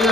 そ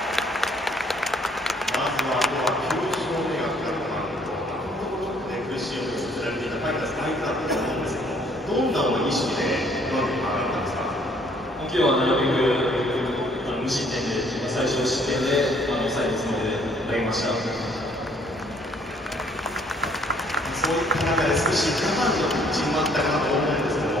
ういった中で少し我慢のピッチングもあったかなと思うんですけども、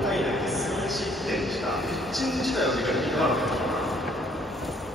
6回投げて3失点した、チング自体を振り返っていかがだったでしょうか。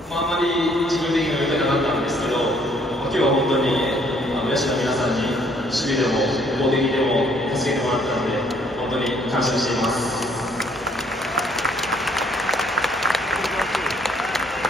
まあ、あまり自分的には打てなかったんですけど、まあ、今日は本当に野手の皆さんに守備でも攻撃でも助けてもらったので、本当に感謝しています。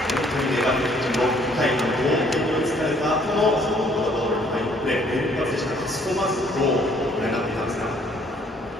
本当に粘りのピッチング、6回の同点に追いつかれた後のそのフォアボールに入って、連発でしたが、そこまずどうご覧になっていたんですか？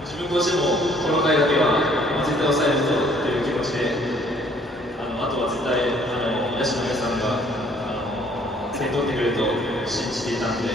自分としてもこの回だけは、まあ、絶対抑えるぞという気持ちで、あのあとは絶対あの野手の皆さんがあの点取ってくれると信じていたんで、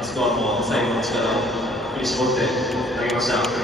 あそこはもう最後の力を振り絞って投げました。そし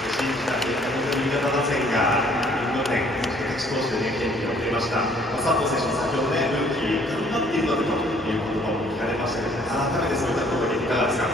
て信じた結果、本当に味方打線が2点、そして勝ち投手で、ね、権利をくれました、まあ、佐藤選手も先ほどね、ルーキー、頑張っているのでという言葉も聞かれましたけど、改めてそういったことがいかがですか？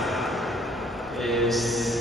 えー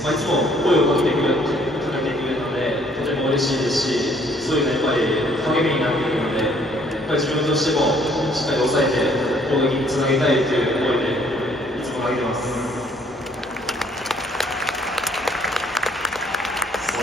まあ、いつも声をかけてくれかけてくれるので、とても嬉しいですし、そういうのはやっぱり励みになっているので、やっぱり自分としてもしっかり抑えて攻撃につなげたいという思いで、いつも投げてます。そ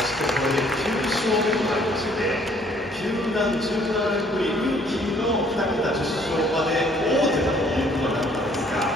してこれで9勝目となりまして、球団17年ぶりルーキーの2桁10勝まで大手ということになったんですが、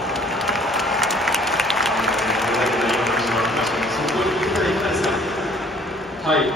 あのこれだけのいろんな話もありましたが、そこに向けたらいかがですか。はい、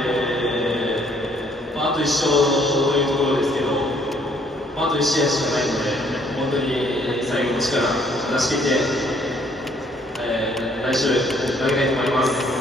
えーまあ、あと1勝というところですけど、まあ、あと1試合しかないので、本当に最後の力出し切って、えー来週投げたいと思います。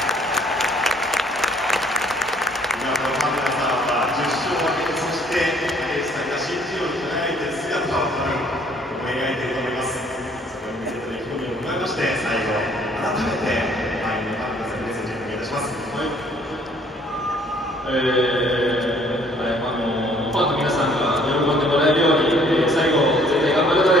えー、はい、あのファンの皆さんが喜んでもらえるように、最後、絶対頑張るので、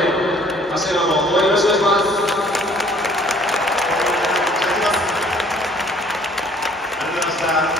足柄も応援よろしくお願いします。ありがとうございました。